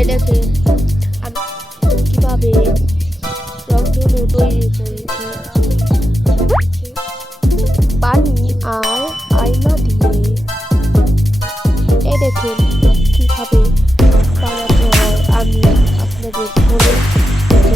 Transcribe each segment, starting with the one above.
এটাকে আমি কীভাবে রংধনু তৈরি করেছি। পানি আর আয়না দিয়ে। এ দেখুন কীভাবে বানাতে আমি আপনাদের ধরে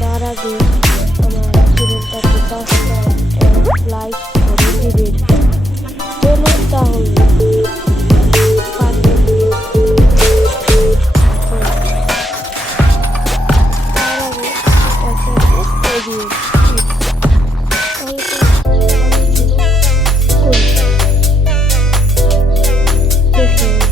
তার আগে আমার